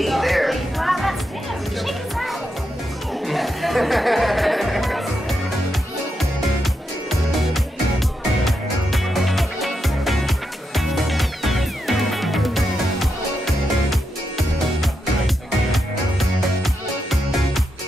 me there. Wow, that's him. Shake his.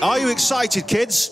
Are you excited, kids?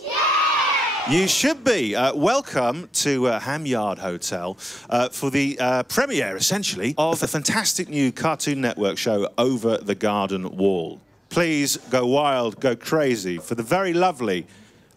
You should be. Uh, welcome to uh, Ham Yard Hotel uh, for the uh, premiere, essentially, of the fantastic new Cartoon Network show Over the Garden Wall. Please go wild, go crazy for the very lovely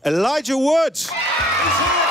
Elijah Woods. He's here.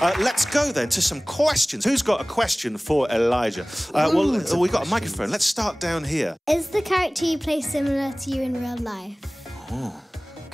Uh, let's go then to some questions. Who's got a question for Elijah? Uh, well, we've got a microphone. Let's start down here. Is the character you play similar to you in real life?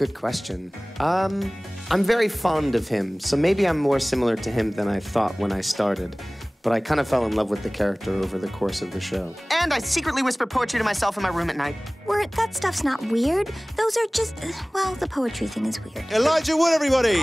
Good question. Um, I'm very fond of him, so maybe I'm more similar to him than I thought when I started. But I kind of fell in love with the character over the course of the show. And I secretly whisper poetry to myself in my room at night. Word, that stuff's not weird. Those are just, uh, well, the poetry thing is weird. Elijah Wood, everybody!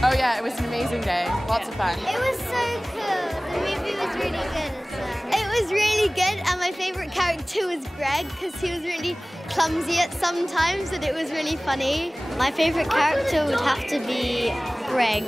Oh yeah, it was an amazing day. Lots of fun. It was so cool. The movie was really good as well. It was really good, and my favourite character was Greg because he was really clumsy at some times, and it was really funny. My favourite character would have to be Greg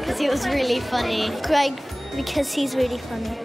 because he was really funny. Greg because he's really funny.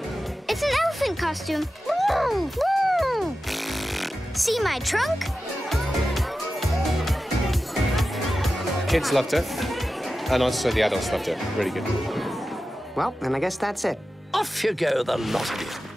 It's an elephant costume. Woo! Woo! See my trunk? Kids loved it, and also the adults loved it. Really good. Well, and I guess that's it. Off you go, the lot of you.